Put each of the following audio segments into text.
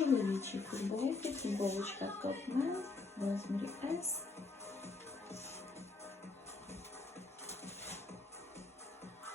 чоловічі футболки, футболочка Topman в розмірі S.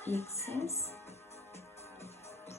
XS.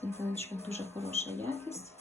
Футболочка дуже хороша якість.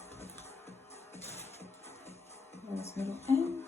Розміру М.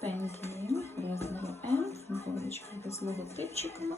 Пенкін розміру М. Футболочка без логотипчиками.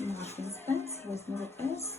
Martin Spence розміру S.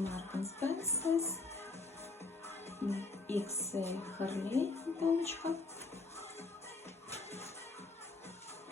Martin Spence S. XL Harley футболочка.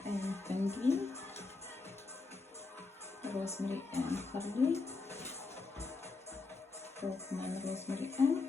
М Пенгвін. Розмірі М Harley. Топмен розмірі М.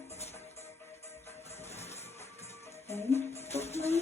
М Топмен.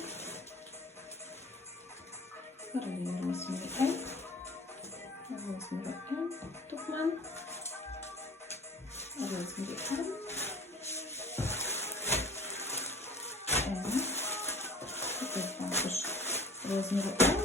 Harley розмірі М. Розміру М. Топмен. Розмірі М. М. Такий також розміру М.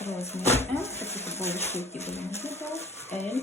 Розмір М. Такі футболочки, які були на відео. L.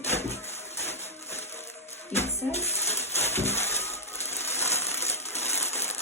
XL.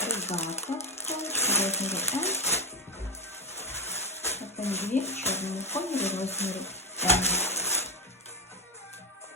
Регата. Розміру М. Пенгвін в чорному кольорі розміру М.